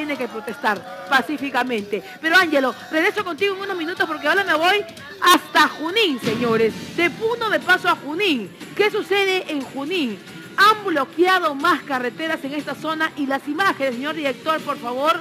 tiene que protestar pacíficamente. Pero Ángelo, regreso contigo en unos minutos porque ahora me voy hasta Junín, señores. De Puno me paso a Junín. ¿Qué sucede en Junín? Han bloqueado más carreteras en esta zona y las imágenes, señor director, por favor,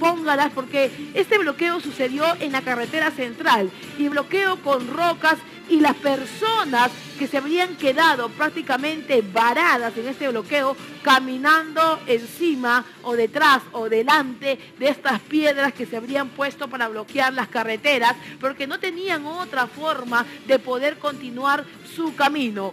póngalas porque este bloqueo sucedió en la carretera central y bloqueo con rocas y las personas que se habrían quedado prácticamente varadas en este bloqueo caminando encima o detrás o delante de estas piedras que se habrían puesto para bloquear las carreteras porque no tenían otra forma de poder continuar su camino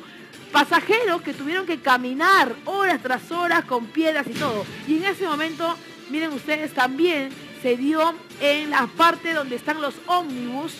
pasajeros que tuvieron que caminar horas tras horas con piedras y todo. Y en ese momento miren ustedes, también se dio en la parte donde están los ómnibus,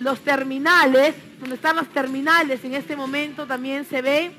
los terminales, donde están los terminales en este momento también se ve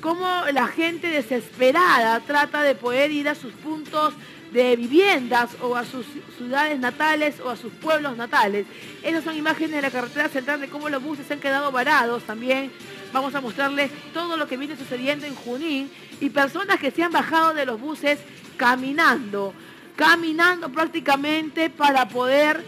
cómo la gente desesperada trata de poder ir a sus puntos de viviendas o a sus ciudades natales o a sus pueblos natales. Esas son imágenes de la carretera central de cómo los buses se han quedado varados también. Vamos a mostrarles todo lo que viene sucediendo en Junín y personas que se han bajado de los buses caminando, caminando prácticamente para poder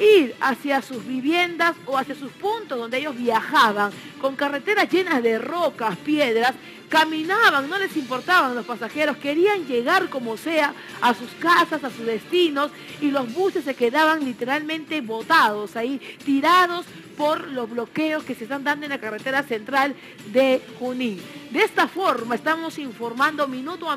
ir hacia sus viviendas o hacia sus puntos donde ellos viajaban, con carreteras llenas de rocas, piedras, caminaban, no les importaban los pasajeros, querían llegar como sea a sus casas, a sus destinos, y los buses se quedaban literalmente botados ahí, tirados por los bloqueos que se están dando en la carretera central de Junín. De esta forma estamos informando minuto a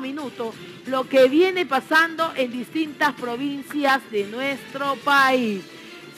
minuto lo que viene pasando en distintas provincias de nuestro país.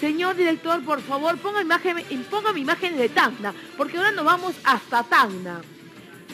Señor director, por favor, ponga, imagen, ponga mi imagen de Tacna, porque ahora nos vamos hasta Tacna.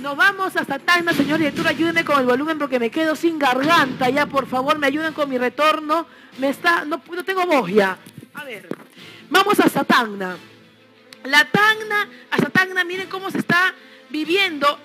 Nos vamos hasta Tacna, señor director, ayúdenme con el volumen porque me quedo sin garganta. Ya, por favor, me ayuden con mi retorno. Me está, no, no tengo voz ya. A ver, vamos hasta Tacna. La Tacna, hasta Tacna, miren cómo se está viviendo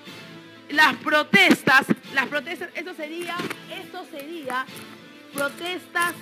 las protestas. Las protestas, esto sería, esto sería protestas,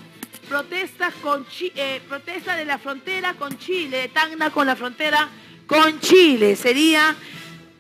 protestas con eh, protesta de la frontera con Chile, Tacna con la frontera con Chile. Sería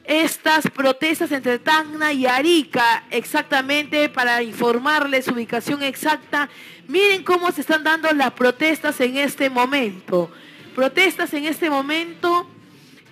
estas protestas entre Tacna y Arica, exactamente para informarles su ubicación exacta. Miren cómo se están dando las protestas en este momento protestas en este momento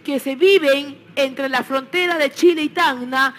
que se viven entre la frontera de Chile y Tacna.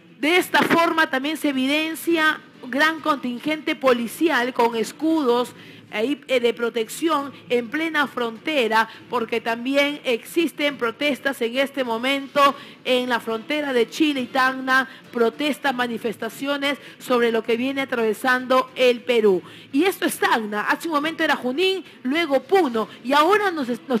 De esta forma también se evidencia gran contingente policial con escudos eh, de protección en plena frontera, porque también existen protestas en este momento en la frontera de Chile y Tacna, protestas, manifestaciones sobre lo que viene atravesando el Perú. Y esto es Tacna, hace un momento era Junín, luego Puno, y ahora nos, nos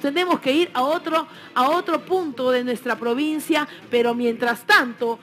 tenemos que ir a otro, a otro punto de nuestra provincia, pero mientras tanto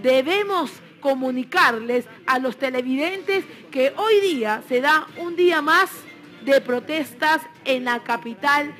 debemos comunicarles a los televidentes que hoy día se da un día más de protestas en la capital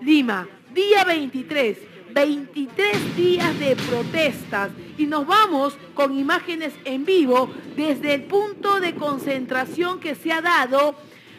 Lima. Día 23, 23 días de protestas y nos vamos con imágenes en vivo desde el punto de concentración que se ha dado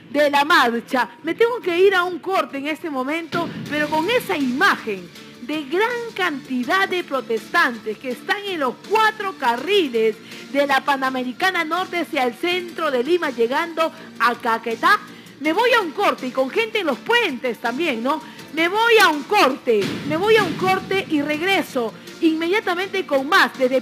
de la marcha. Me tengo que ir a un corte en este momento, pero con esa imagen de gran cantidad de protestantes que están en los cuatro carriles de la Panamericana Norte hacia el centro de Lima, llegando a Caquetá, me voy a un corte y con gente en los puentes también, ¿no? Me voy a un corte, me voy a un corte y regreso inmediatamente con más desde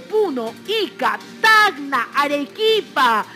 Puno, Ica, Tacna, Arequipa,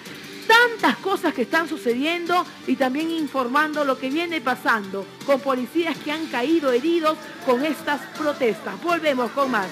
tantas cosas que están sucediendo y también informando lo que viene pasando con policías que han caído heridos con estas protestas. Volvemos con más.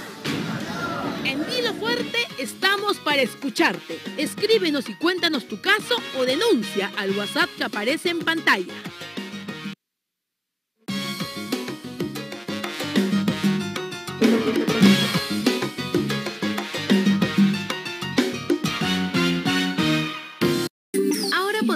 En Dilo Fuerte estamos para escucharte. Escríbenos y cuéntanos tu caso o denuncia al WhatsApp que aparece en pantalla.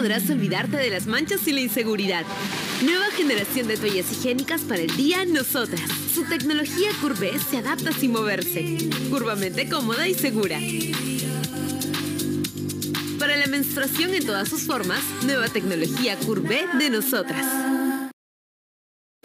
Podrás olvidarte de las manchas y la inseguridad. Nueva generación de toallas higiénicas para el día Nosotras. Su tecnología Curve se adapta sin moverse. Curvamente cómoda y segura. Para la menstruación en todas sus formas, nueva tecnología Curve de Nosotras.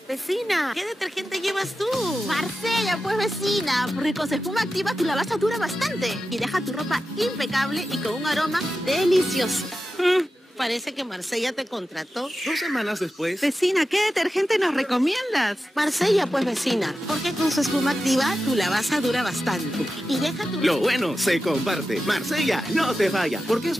Vecina, ¿qué detergente llevas tú? Marcella, pues vecina, porque con espuma activa tu lavaza dura bastante y deja tu ropa impecable y con un aroma delicioso. ¿Eh? Parece que Marsella te contrató. Dos semanas después. Vecina, ¿qué detergente nos recomiendas? Marsella, pues vecina, porque con su espuma activa tu lavaza dura bastante. Y deja tu... Lo bueno se comparte. Marsella, no te falla, porque es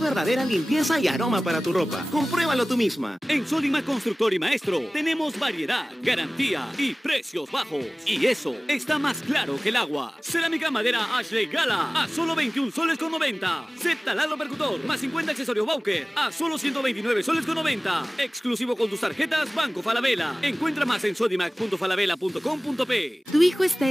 verdadera limpieza y aroma para tu ropa. Compruébalo tú misma. En Sodimac Constructor y Maestro tenemos variedad, garantía y precios bajos. Y eso está más claro que el agua. Cerámica madera Ashley Gala a solo 21 soles con 90. Set talado percutor más 50 accesorios Bauker a solo 129 soles con 90. Exclusivo con tus tarjetas Banco Falabella. Encuentra más en sodimac.falabella.com.p. ¿Tu hijo está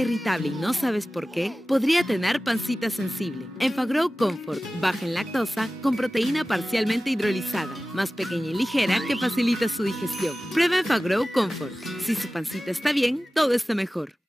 irritable y no sabes por qué? Podría tener pancita sensible. Enfagrow Comfort, baja en lactosa, con proteína parcialmente hidrolizada, más pequeña y ligera que facilita su digestión. Prueba Enfagrow Comfort. Si su pancita está bien, todo está mejor.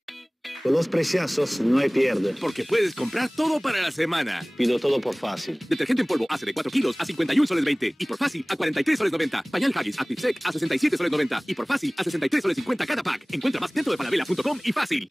Con los preciazos no hay pierde. Porque puedes comprar todo para la semana. Pido todo por fácil. Detergente en polvo hace de 4 kilos a 51 soles 20. Y por fácil a 43 soles 90. Pañal Haggis a Pipsec a 67 soles 90. Y por fácil a 63 soles 50 cada pack. Encuentra más dentro de falabella.com y fácil.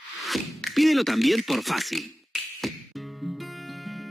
Pídelo también por fácil.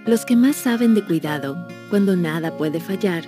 Los que más saben de cuidado, cuando nada puede fallar,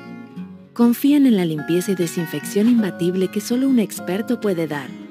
confían en la limpieza y desinfección imbatible que solo un experto puede dar.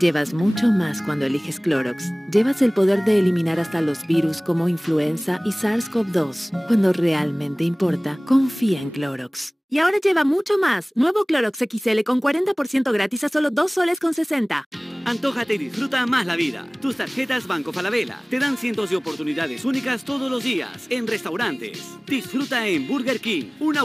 Llevas mucho más cuando eliges Clorox. Llevas el poder de eliminar hasta los virus como influenza y SARS-CoV-2. Cuando realmente importa, confía en Clorox. Y ahora lleva mucho más. Nuevo Clorox XL con 40% gratis a solo 2 soles con 60. Antójate y disfruta más la vida. Tus tarjetas Banco Falabella te dan cientos de oportunidades únicas todos los días en restaurantes. Disfruta en Burger King, una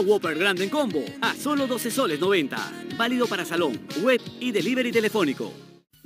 Whopper grande en combo a solo 12 soles 90. Válido para salón, web y delivery telefónico.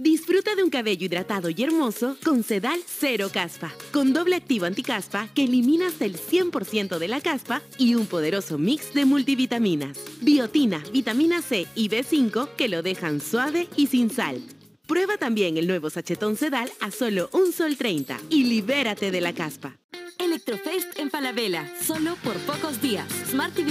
Disfruta de un cabello hidratado y hermoso con Sedal Cero Caspa, con doble activo anticaspa que elimina hasta el 100% de la caspa y un poderoso mix de multivitaminas. Biotina, vitamina C y B5 que lo dejan suave y sin sal. Prueba también el nuevo sachetón Sedal a solo un sol 30 y libérate de la caspa. Electrofest en Falabella, solo por pocos días. Smart TV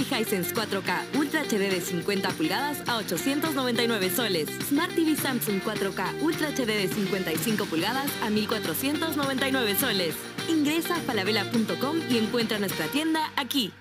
Hisense 4K Ultra HD de 50 pulgadas a 899 soles. Smart TV Samsung 4K Ultra HD de 55 pulgadas a 1499 soles. Ingresa a falabella.com y encuentra nuestra tienda aquí.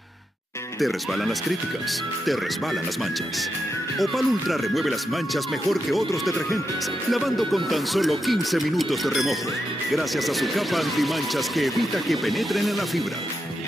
Te resbalan las críticas, te resbalan las manchas. Opal Ultra remueve las manchas mejor que otros detergentes, lavando con tan solo 15 minutos de remojo, gracias a su capa antimanchas que evita que penetren en la fibra.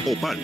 Opal,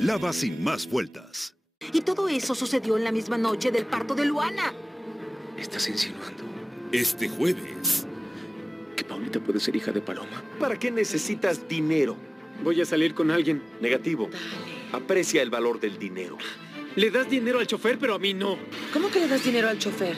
lava sin más vueltas. Y todo eso sucedió en la misma noche del parto de Luana. ¿Estás insinuando? Este jueves. ¿Que Paulita puede ser hija de Paloma? ¿Para qué necesitas dinero? Voy a salir con alguien. Negativo. Aprecia el valor del dinero. Le das dinero al chofer, pero a mí no. ¿Cómo que le das dinero al chofer?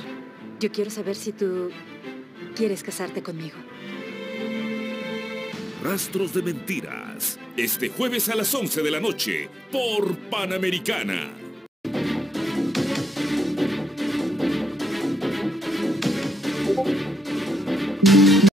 Yo quiero saber si tú quieres casarte conmigo. Rastros de mentiras. Este jueves a las 11 de la noche por Panamericana.